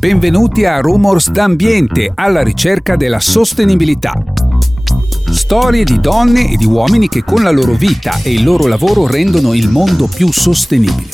Benvenuti a Rumors d'Ambiente, alla ricerca della sostenibilità. Storie di donne e di uomini che con la loro vita e il loro lavoro rendono il mondo più sostenibile.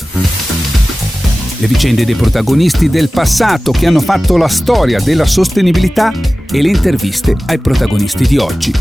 Le vicende dei protagonisti del passato che hanno fatto la storia della sostenibilità e le interviste ai protagonisti di oggi.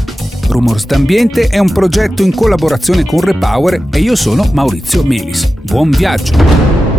Rumors d'Ambiente è un progetto in collaborazione con Repower e io sono Maurizio Melis. Buon viaggio!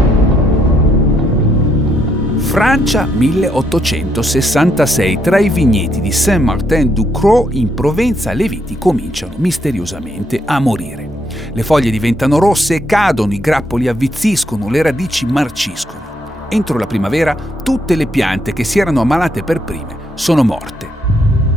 Francia 1866. Tra i vigneti di Saint-Martin-du-Croix in Provenza le viti cominciano misteriosamente a morire. Le foglie diventano rosse cadono, i grappoli avvizziscono, le radici marciscono. Entro la primavera tutte le piante che si erano ammalate per prime sono morte.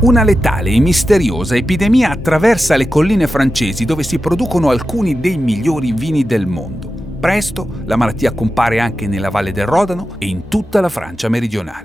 Una letale e misteriosa epidemia attraversa le colline francesi dove si producono alcuni dei migliori vini del mondo. Presto la malattia compare anche nella Valle del Rodano e in tutta la Francia meridionale.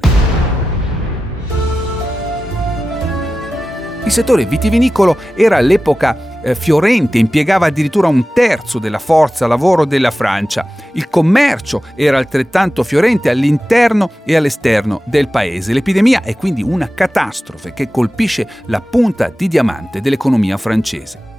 Il settore vitivinicolo era all'epoca eh, fiorente, impiegava addirittura un terzo della forza lavoro della Francia. Il commercio era altrettanto fiorente all'interno e all'esterno del paese. L'epidemia è quindi una catastrofe che colpisce la punta di diamante dell'economia francese.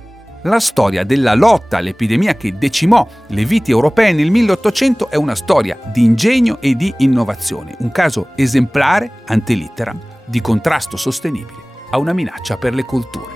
La storia della lotta all'epidemia che decimò le viti europee nel 1800 è una storia di ingegno e di innovazione, un caso esemplare, ante litteram, di contrasto sostenibile a una minaccia per le culture.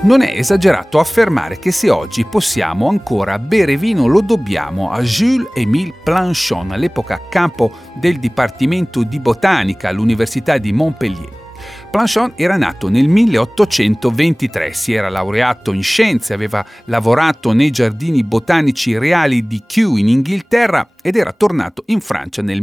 Non è esagerato affermare che se oggi possiamo ancora bere vino lo dobbiamo a Jules-Émile Planchon, all'epoca capo del Dipartimento di Botanica all'Università di Montpellier. Planchon era nato nel 1823, si era laureato in scienze, aveva lavorato nei giardini botanici reali di Kew in Inghilterra ed era tornato in Francia nel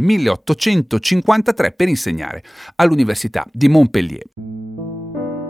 1853 per insegnare all'Università di Montpellier.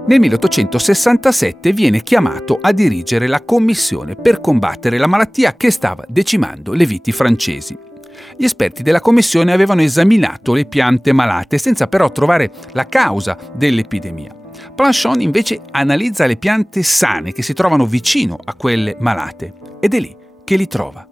Nel 1867 viene chiamato a dirigere la commissione per combattere la malattia che stava decimando le viti francesi. Gli esperti della commissione avevano esaminato le piante malate senza però trovare la causa dell'epidemia. Planchon invece analizza le piante sane che si trovano vicino a quelle malate ed è lì che li trova.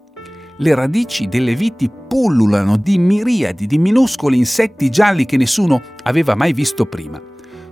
Le radici delle viti pullulano di miriadi di minuscoli insetti gialli che nessuno aveva mai visto prima.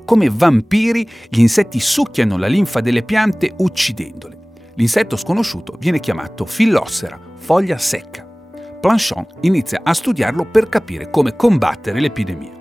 Come vampiri, gli insetti succhiano la linfa delle piante uccidendole. L'insetto sconosciuto viene chiamato fillossera, foglia secca. Planchon inizia a studiarlo per capire come combattere l'epidemia.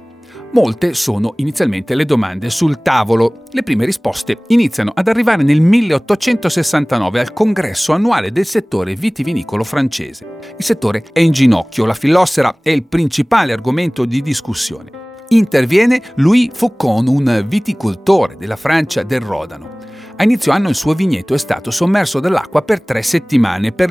Molte sono inizialmente le domande sul tavolo. Le prime risposte iniziano ad arrivare nel 1869 al congresso annuale del settore vitivinicolo francese. Il settore è in ginocchio, la fillossera è il principale argomento di discussione. Interviene Louis Faucon, un viticoltore della Francia del Rodano. A inizio anno il suo vigneto è stato sommerso dall'acqua per tre settimane per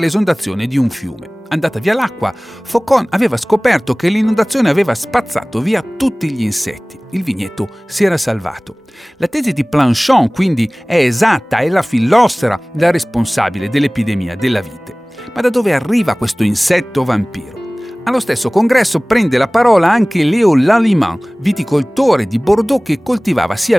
l'esondazione di un fiume. Andata via l'acqua, Faucon aveva scoperto che l'inondazione aveva spazzato via tutti gli insetti. Il vigneto si era salvato. La tesi di Planchon quindi è esatta, è la fillossera la responsabile dell'epidemia della vite. Ma da dove arriva questo insetto vampiro? Allo stesso congresso prende la parola anche Léo Lallemand, viticoltore di Bordeaux che coltivava sia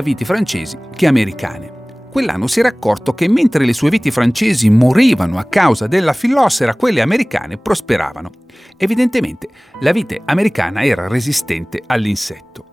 viti francesi che americane quell'anno si era accorto che mentre le sue viti francesi morivano a causa della fillossera, quelle americane prosperavano. Evidentemente la vite americana era resistente all'insetto.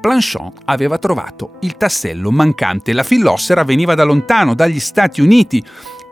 Planchon aveva trovato il tassello mancante. La fillossera veniva da lontano, dagli Stati Uniti.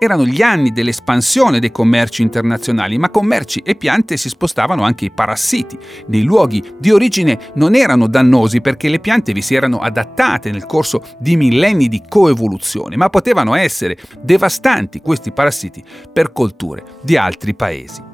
Erano gli anni dell'espansione dei commerci internazionali, ma commerci e piante si spostavano anche i parassiti. Nei luoghi di origine non erano dannosi perché le piante vi si erano adattate nel corso di millenni di coevoluzione, ma potevano essere devastanti questi parassiti per colture di altri paesi.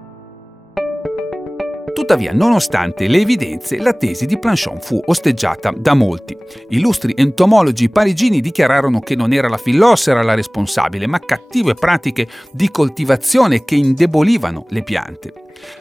Tuttavia, nonostante le evidenze, la tesi di Planchon fu osteggiata da molti. Illustri entomologi parigini dichiararono che non era la fillossera la responsabile, ma cattive pratiche di coltivazione che indebolivano le piante.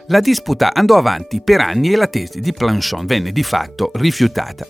La disputa andò avanti per anni e la tesi di Planchon venne di fatto rifiutata.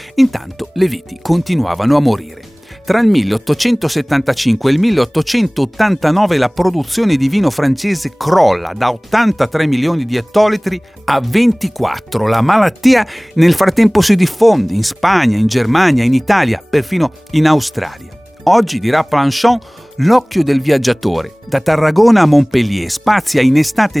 Intanto le viti continuavano a morire. Tra il 1875 e il 1889 la produzione di vino francese crolla da 83 milioni di ettolitri a 24. La malattia nel frattempo si diffonde in Spagna, in Germania, in Italia, perfino in Australia. Oggi, dirà Planchon, l'occhio del viaggiatore. Da Tarragona a Montpellier spazia in estate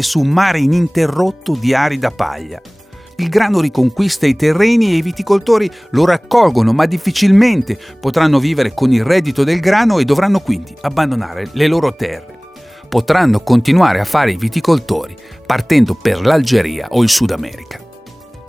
su un mare ininterrotto di arida paglia. Il grano riconquista i terreni e i viticoltori lo raccolgono, ma difficilmente potranno vivere con il reddito del grano e dovranno quindi abbandonare le loro terre. Potranno continuare a fare i viticoltori partendo per l'Algeria o il Sud America.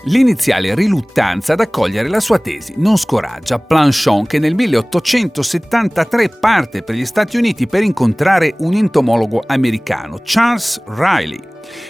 L'iniziale riluttanza ad accogliere la sua tesi non scoraggia Planchon che nel 1873 parte per gli Stati Uniti per incontrare un entomologo americano, Charles Riley.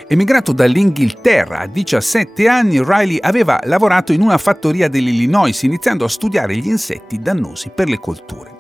Emigrato dall'Inghilterra a 17 anni, Riley aveva lavorato in una fattoria dell'Illinois iniziando a studiare gli insetti dannosi per le colture.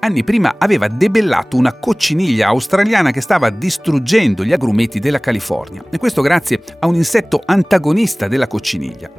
Anni prima aveva debellato una cocciniglia australiana che stava distruggendo gli agrumeti della California, e questo grazie a un insetto antagonista della cocciniglia.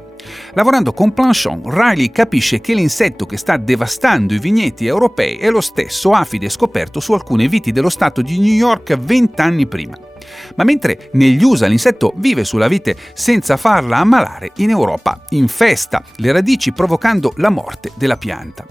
Lavorando con Planchon, Riley capisce che l'insetto che sta devastando i vigneti europei è lo stesso afide scoperto su alcune viti dello stato di New York vent'anni prima. Ma mentre negli USA l'insetto vive sulla vite senza farla ammalare, in Europa infesta le radici provocando la morte della pianta.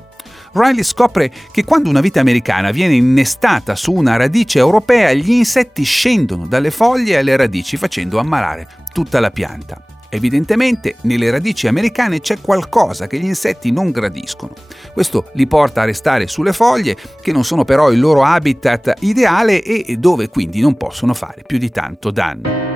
Riley scopre che quando una vite americana viene innestata su una radice europea, gli insetti scendono dalle foglie alle radici facendo ammalare tutta la pianta. Evidentemente nelle radici americane c'è qualcosa che gli insetti non gradiscono. Questo li porta a restare sulle foglie, che non sono però il loro habitat ideale e dove quindi non possono fare più di tanto danno.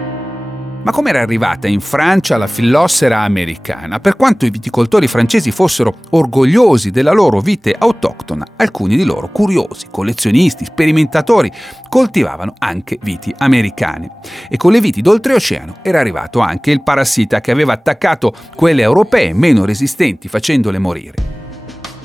Ma come era arrivata in Francia la fillossera americana? Per quanto i viticoltori francesi fossero orgogliosi della loro vite autoctona, alcuni di loro, curiosi, collezionisti, sperimentatori, coltivavano anche viti americane. E con le viti d'oltreoceano era arrivato anche il parassita che aveva attaccato quelle europee meno resistenti facendole morire.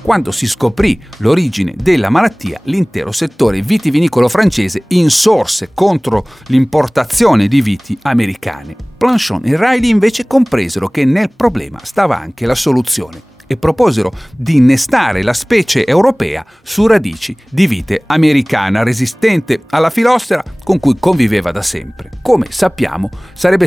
Quando si scoprì l'origine della malattia, l'intero settore vitivinicolo francese insorse contro l'importazione di viti americane. Planchon e Riley invece compresero che nel problema stava anche la soluzione e proposero di innestare la specie europea su radici di vite americana resistente alla filostera con cui conviveva da sempre. Come sappiamo sarebbe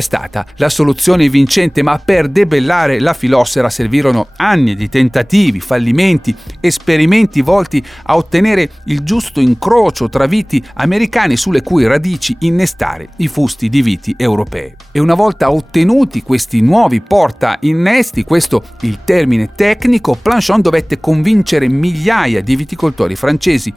stata la soluzione vincente, ma per debellare la filostera servirono anni di tentativi, fallimenti, esperimenti volti a ottenere il giusto incrocio tra viti americani sulle cui radici innestare i fusti di viti europei. E una volta ottenuti questi nuovi porta innesti, questo il termine tecnico, tecnico, Planchon dovette convincere migliaia di viticoltori francesi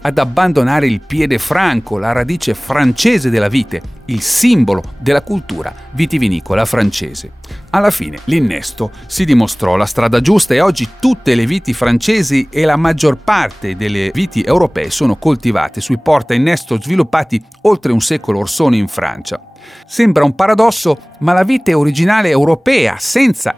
ad abbandonare il piede franco, la radice francese della vite, il simbolo della cultura vitivinicola francese. Alla fine l'innesto si dimostrò la strada giusta e oggi tutte le viti francesi e la maggior parte delle viti europee sono coltivate sui porta innesto sviluppati oltre un secolo or sono in Francia. Sembra un paradosso, ma la vite originale europea senza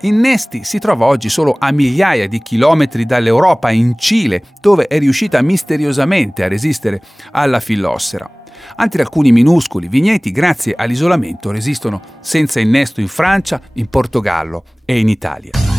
innesti si trova oggi solo a migliaia di chilometri dall'Europa, in Cile, dove è riuscita misteriosamente a resistere alla fillossera. Altri alcuni minuscoli vigneti, grazie all'isolamento, resistono senza innesto in Francia, in Portogallo e in Italia.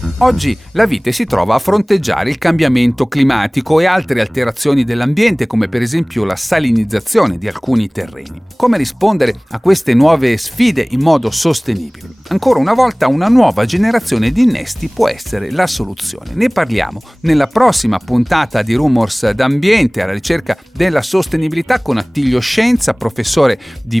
Oggi la vite si trova a fronteggiare il cambiamento climatico e altre alterazioni dell'ambiente, come per esempio la salinizzazione di alcuni terreni. Come rispondere a queste nuove sfide in modo sostenibile? Ancora una volta una nuova generazione di innesti può essere la soluzione. Ne parliamo nella prossima puntata di Rumors d'ambiente alla ricerca della sostenibilità con Attilio Scienza, professore di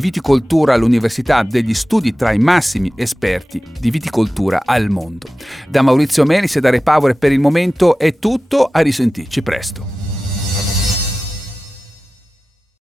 viticoltura all'Università degli Studi tra i massimi esperti di viticoltura al mondo. Da Maurizio Melis e da Repower per il momento è tutto, a risentirci presto.